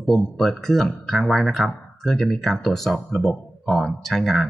ดปุ่มเปิดเครื่องค้างไว้นะครับเพื่องจะมีการตรวจสอบระบบก่อนใช้งาน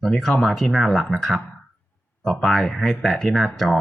ตอนนี้เข้ามาที่หน้าหลักนะครับ ต่อไปให้แตะที่หน้าจอ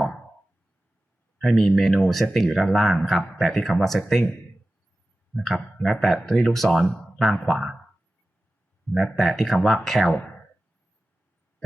ให้มีเมนู Setting อยู่ด้านล่างนะครับ แตะที่คำว่า Setting นะครับ และแตะที่ลูกศรล่างขวา และแตะที่คำว่า Cal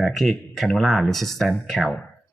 แตะที่ Cannula Resistant Cal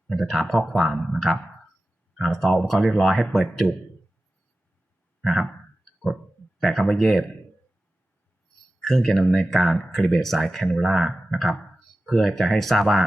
มันจะถามข้อความนะครับต่ออุปกรณ์เรียบร้อยให้เปิดจุกนะครับ กดแตะคำว่า Yes เครื่องจะดำเนินการคลิเบตสาย Cannula นะครับ เพื่อจะให้ทราบว่า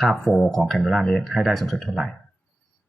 ค่าโฟลของ Cannula นี้ให้ได้สูงสุดเท่าไหร่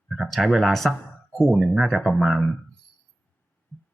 นะครับ ใช้เวลาสักคู่หนึ่งน่าจะประมาณ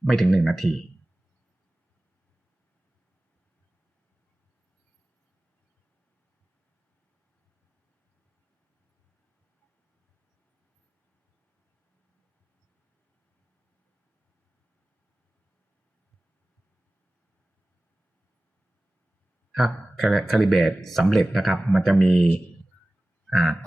ไม่ถึงหนึ่งนาที ถ้าคาลิเบตสำเร็จนะครับ มันจะมี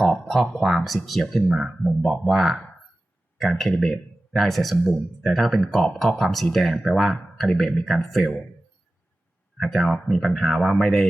กรอบข้อความสีเขียวขึ้นมาบ่งบอกว่าการคาลิเบตได้เสร็จสมบูรณ์ แต่ถ้าเป็นกรอบข้อความสีแดงแปลว่าคาลิเบตมีการเฟลอาจจะมีปัญหาว่าไม่ได้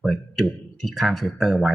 เปิดจุดที่ข้างฟิลเตอร์ไว้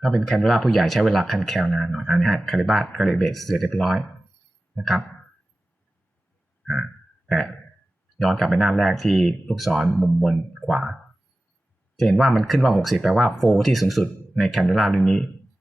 ถ้าเป็นแคนดูล่าผู้ใหญ่ใช้เวลาคันแคลนานหน่อยอันนี้ฮะคาลิบาคาลิเบตเสร็จเรียบร้อยนะครับแต่ย้อนกลับไปหน้าแรกที่ลูกศรมุมบนขวา จะเห็นว่ามันขึ้นว่า 60 แปลว่าโฟที่สูงสุดในแคนดูล่ารุ่นนี้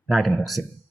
ได้ถึง 60